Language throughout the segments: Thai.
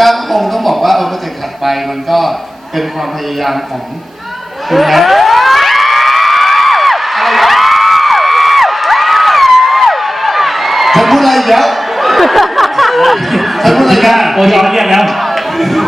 ก้าวก็คงต้องบอกว่าเออโปรเจกต์ถัดไปมันก็เป็นความพยายามของคุณแอฟอะไรวะฉันพูดอะไรอีกแล้วฉันพูดอะไรไม่กักล้านโอชอนเรียกแล้ว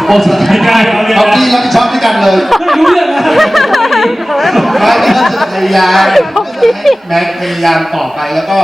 โอชอนไม่กล้าเขาเรียกเอาแล้วพี่รับผิดชอบด้วยกันเลยไม่รู้เรื่องนะไม่ก็จะพยายามก็จะให้แม็กพยายามต่อไปแล้วก็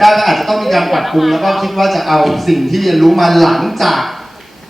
ก้าวก็อาจจะต้องมีการปรับปรุงแล้วก็คิดว่าจะเอาสิ่งที่เรียนรู้มาหลังจาก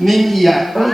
นิ่งเฮียเอ้ย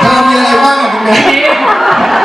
เธอมีอะไรบ้างอะคุณแม่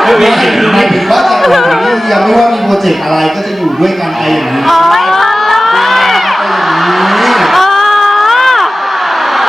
ไม่มีหมายถึงหมายถึงว่าจะอยู่นิ่งเฮียไม่ว่ามีโปรเจกต์อะไรก็จะอยู่ด้วยกันไปอย่างนี้อ๋อไปอย่างนี้ อ๋อ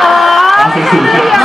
อ๋อเอาเสียงสูงจังเห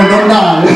มือนโดนด่าเลย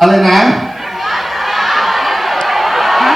อะไรนะ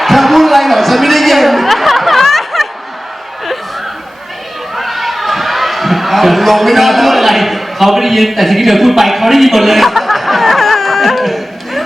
เธอพูดอะไรเหรอฉันไม่ได้ยินอ้าวลงไม่ไม่ได้ได้พูดอะไร เขาไม่ได้ยิน แต่สิ่งที่เธอพูดไปเขาได้ยินหมดเลย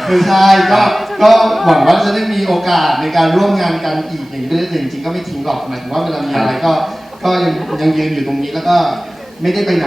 คือใช่ก็ก็หวังว่าจะได้มีโอกาสในการร่วมงานกันอีกอย่างนี้แต่จริงๆก็ไม่ทิ้งหรอกหมายถึงว่าเวลามีอะไรก็ ก็ยังยังยืนอยู่ตรงนี้แล้วก็ไม่ได้ไปไหน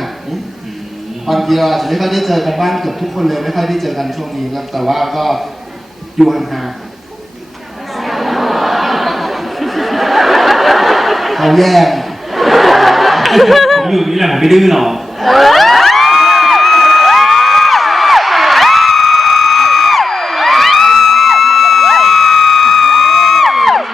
บางทีเราอาจจะไม่ค่อยได้เจอกันบ้างเกือบทุกคนเลยไม่ค่อยได้เจอกันช่วงนี้แล้วแต่ว่าก็อยู่ห่างๆเขาแย่งผมอยู่นี่แหละผมไม่ดื้อหรอก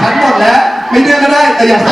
ฉันหมดแล้ว ไม่เดือนก็ได้แต่อย่าโท